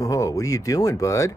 Oh, what are you doing, bud?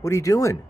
What are you doing?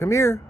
Come here.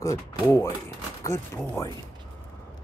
Good boy. Good boy.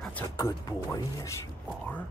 That's a good boy. Yes, you are.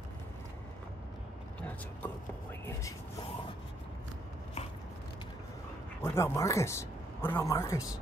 That's a good boy. Yes, you are. What about Marcus? What about Marcus?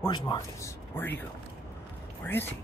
Where's Marcus? Where'd he go? Where is he?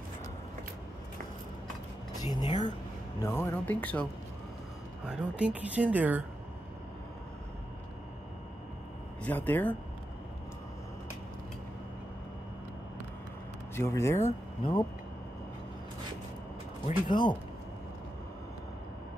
He in there? No, I don't think so. I don't think he's in there. He's out there? Is he over there? Nope. Where'd he go?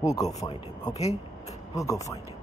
We'll go find him, okay? We'll go find him.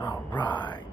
All right.